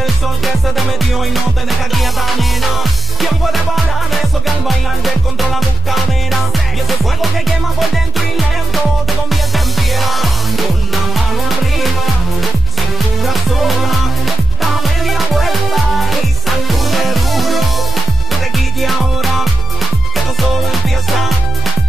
del sol que se te metió y no te deja quieta, nena. ¿Quién puede parar eso que al bailar descontrola tus caderas? Y ese fuego que quema por dentro y lento te convierte en piedra. Con una mano arriba, cintura sola, da media vuelta y sacude duro. No te quite ahora, que tú solo empieza.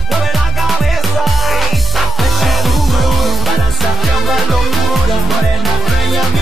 Mueve la cabeza y sacude duro. Para sacar la locura, morena, a mi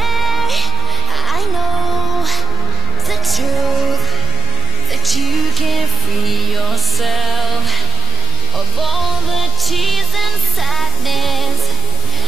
myself of all the tears and sadness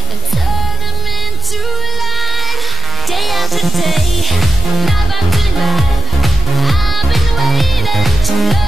and turn them into light day after day, night after night. I've been waiting to know.